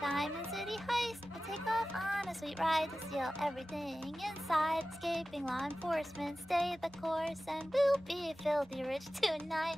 Diamond City heist. We'll take off on a sweet ride to steal everything inside. Escaping law enforcement, stay the course, and we'll be filthy rich tonight.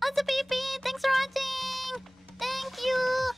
What's up, PP? Thanks for watching. Thank you.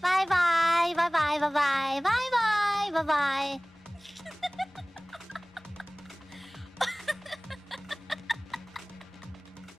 Bye bye. Bye bye. Bye bye. Bye bye. Bye bye.